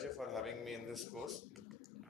For having me in this course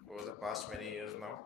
over the past many years now.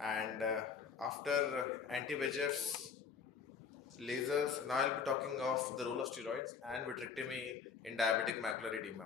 And uh, after anti-VEGFs, lasers, now I'll be talking of the role of steroids and vitrectomy in diabetic macular edema.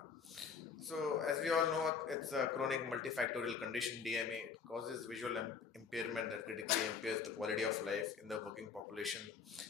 So, as we all know, it's a chronic multifactorial condition, DME. Causes visual im- impairment that critically impairs the quality of life in the working population.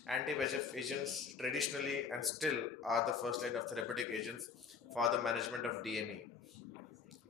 Anti-VEGF agents traditionally and still are the first line of therapeutic agents for the management of DME.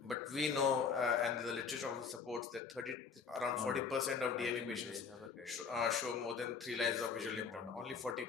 But we know, uh, and the literature also supports that 30, around 40% of DME patients sh- uh, show more than three lines of visual impairment, only 40%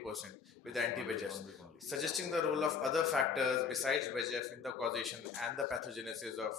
with anti-VEGFs, suggesting the role of other factors besides VEGF in the causation and the pathogenesis of,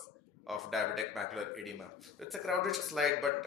of diabetic macular edema. It's a crowded slide, but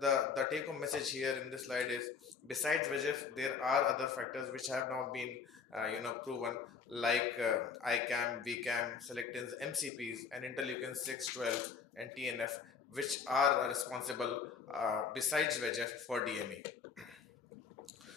the, the take-home message here in this slide is, besides VEGF, there are other factors which have now been, uh, you know, proven, like uh, ICAM, VCAM, selectins, MCPs, and interleukin 6, 12, and TNF, which are responsible uh, besides VEGF for DME.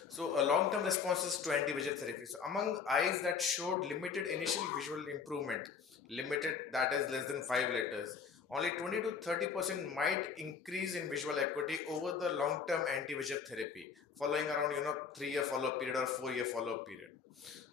So, uh, long-term responses to anti-VEGF therapy. So, among eyes that showed limited initial visual improvement, limited that is less than five letters, only 20 to 30 percent might increase in visual acuity over the long-term anti-VEGF therapy, following around you know three-year follow-up period or four-year follow-up period.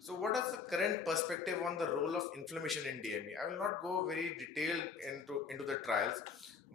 So, what is the current perspective on the role of inflammation in DME? I will not go very detailed into into the trials,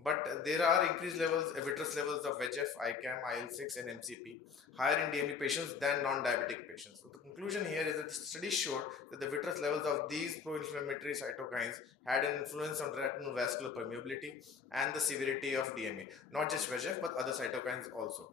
but there are increased levels, of vitreous levels of VEGF, ICAM, IL-6, and MCP higher in DME patients than non-diabetic patients. So the conclusion here is that the study showed that the vitreous levels of these pro-inflammatory cytokines had an influence on retinal vascular permeability and the severity of DME, not just VEGF but other cytokines also.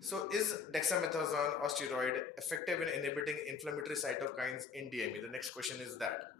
So is dexamethasone or steroid effective in inhibiting inflammatory cytokines in DME? The next question is that.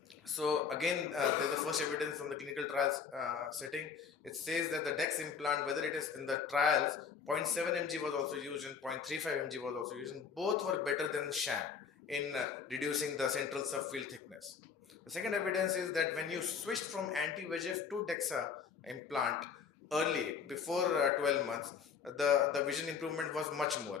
So again, uh, the first evidence from the clinical trials uh, setting. It says that the DEX implant, whether it is in the trials, 0.7 mg was also used and 0.35 mg was also used, and both were better than sham in uh, reducing the central subfield thickness. The second evidence is that when you switched from anti-VEGF to DEXA implant early, before uh, 12 months, the, the vision improvement was much more.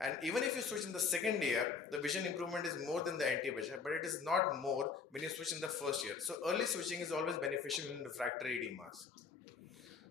And even if you switch in the second year, the vision improvement is more than the anti-VEGF, but it is not more when you switch in the first year. So early switching is always beneficial in refractory edemas.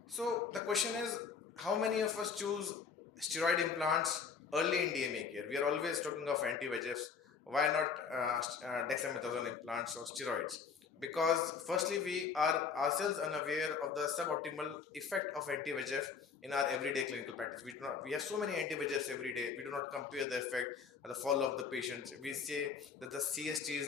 So the question is, how many of us choose steroid implants early in DME care? We are always talking of anti-VEGFs. Why not uh, uh, dexamethasone implants or steroids? Because firstly, we are ourselves unaware of the suboptimal effect of anti-VEGF in our everyday clinical practice. We do not. We have so many anti-VEGFs every day. We do not compare the effect and the follow of the patients. We say that the CST is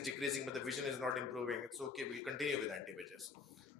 decreasing, but the vision is not improving. It's okay. We'll continue with anti-VEGFs.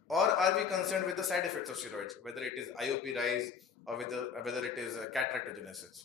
Or are we concerned with the side effects of steroids, whether it is IOP rise or whether whether it is uh, cataractogenesis?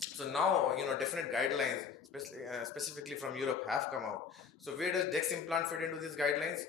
So now you know different guidelines, especially uh, specifically from Europe, have come out. So where does Dex implant fit into these guidelines?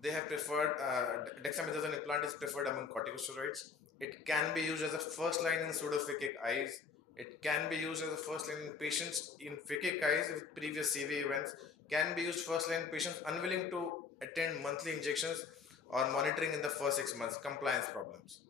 They have preferred uh, dexamethasone implant is preferred among corticosteroids. It can be used as a first line in pseudophakic eyes. It can be used as a first line in patients in phakic eyes with previous CV events. Can be used first line in patients unwilling to attend monthly injections or monitoring in the first six months, compliance problems.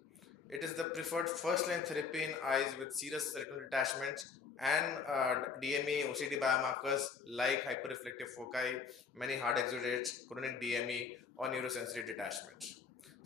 It is the preferred first line therapy in eyes with serous retinal detachments and uh, DME, OCT biomarkers like hyperreflective foci, many hard exudates, chronic DME, or neurosensory detachments.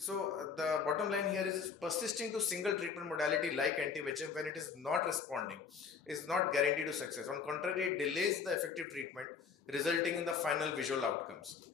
So uh, the bottom line here is persisting to single treatment modality like anti-VEGF when it is not responding is not guaranteed to success. On contrary, it delays the effective treatment, resulting in the final visual outcomes.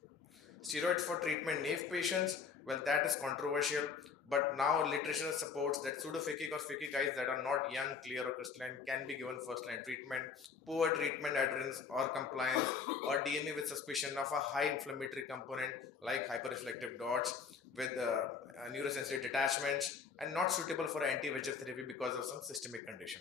Steroids for treatment naive patients, well, that is controversial. But now literature supports that pseudophakic or phakic eyes that are not young, clear, or crystalline can be given first-line treatment. Poor treatment adherence or compliance, or DME with suspicion of a high inflammatory component like hyperreflective dots with uh, uh, neurosensory detachments, and not suitable for anti-VEGF therapy because of some systemic condition.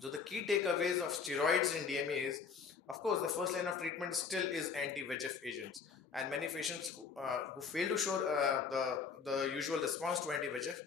So the key takeaways of steroids in DME is, of course, the first line of treatment still is anti-VEGF agents and many patients who, uh, who fail to show uh, the, the usual response to anti-VEGF,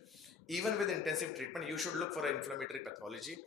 even with intensive treatment, you should look for an inflammatory pathology.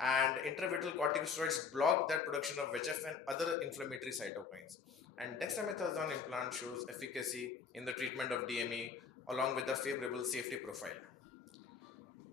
And intravitreal corticosteroids block that production of VEGF and other inflammatory cytokines. And dexamethasone implant shows efficacy in the treatment of DME along with a favorable safety profile.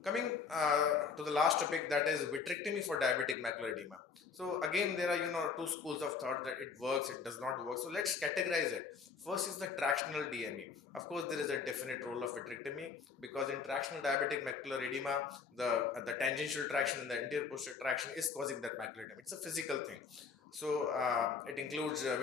Coming uh, to the last topic, that is vitrectomy for diabetic macular edema. So again, there are you know two schools of thought that it works, it does not work. So let's categorize it. First is the tractional DME. Of course, there is a definite role of vitrectomy because in tractional diabetic macular edema, the the tangential traction and the anterior posterior traction is causing that macular edema. It's a physical thing. So uh, it includes uh,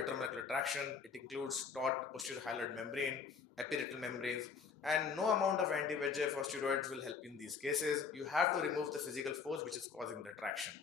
traction, it includes taut posterior hyaloid membrane, epiretinal membranes, and no amount of anti-VEGF or steroids will help in these cases. You have to remove the physical force which is causing the traction.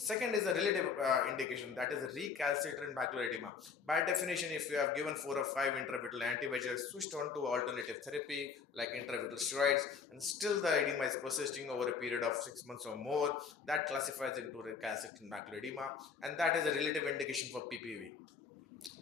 Second is a relative uh, indication that is recalcitrant macular edema. By definition, if you have given four or five intravitreal anti-VEGF, switched on to alternative therapy like intravitreal steroids, and still the edema is persisting over a period of six months or more, that classifies into recalcitrant macular edema, and that is a relative indication for PPV.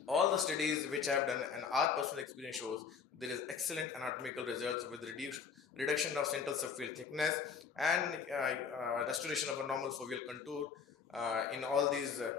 All the studies which I have done and our personal experience shows there is excellent anatomical results with reduced reduction of central subfield thickness and uh, uh, restoration of a normal foveal contour uh, in all these uh,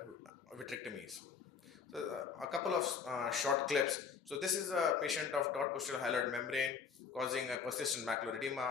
vitrectomies. So, uh, a couple of uh, short clips. So this is a patient of taut posterior hyaloid membrane causing a persistent macular edema.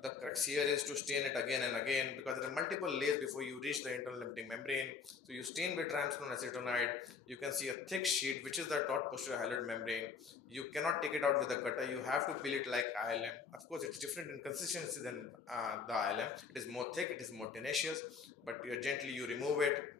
The crux here is to stain it again and again because there are multiple layers before you reach the internal limiting membrane. So you stain with triamcinolone acetonide. You can see a thick sheet which is the taut posterior hyaloid membrane. You cannot take it out with a cutter. You have to peel it like ILM. Of course, it's different in consistency than uh, the ILM. It is more thick, it is more tenacious, but gently you remove it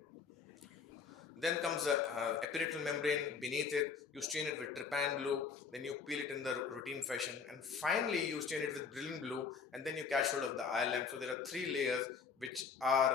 then comes the uh, epiretinal membrane beneath it. You stain it with trypan blue. Then you peel it in the routine fashion. And finally, you stain it with brilliant blue. And then you catch hold of the ILM. So there are three layers which are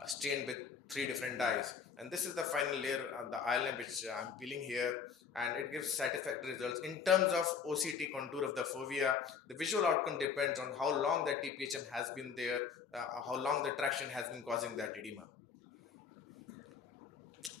uh, stained with three different dyes. And this is the final layer of the ILM which I'm peeling here. And it gives satisfactory results. In terms of OCT contour of the fovea, the visual outcome depends on how long that TPHM has been there, uh, how long the traction has been causing that edema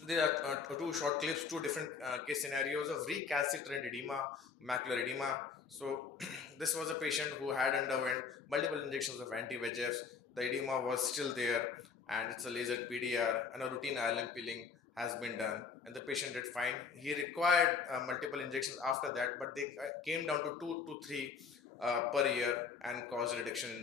there are uh, two short clips, two different uh, case scenarios of recalcitrant edema, macular edema. So this was a patient who had underwent multiple injections of anti-VEGFs. The edema was still there and it's a laser PDR and a routine ILM peeling has been done and the patient did fine. He required uh, multiple injections after that but they uh, came down to two to three uh, per year and caused reduction in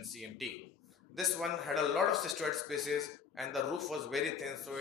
CMT. This one had a lot of cystoid spaces and the roof was very thin so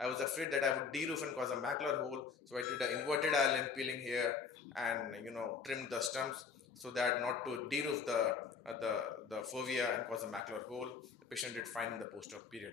I was afraid that I would de-roof and cause a macular hole so I did an inverted ILM peeling here and you know trimmed the stumps so that not to de-roof the, uh, the, the fovea and cause a macular hole. The patient did fine in the post-op period.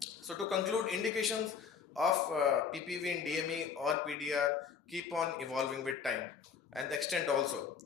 So to conclude, indications of uh, PPV in DME or PDR keep on evolving with time and the extent also.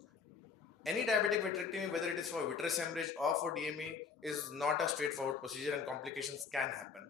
Any diabetic vitrectomy, whether it is for vitreous hemorrhage or for DME, is not a straightforward procedure and complications can happen.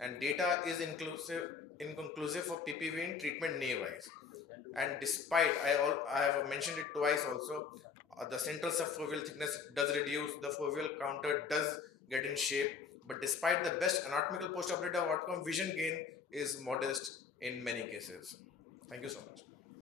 And data is inclusive, inconclusive for PPV in treatment naive-wise. And despite, I, all, I have mentioned it twice also, uh, the central subfoveal thickness does reduce, the foveal contour does get in shape, but despite the best anatomical postoperative outcome, vision gain is modest in many cases. Thank you so much.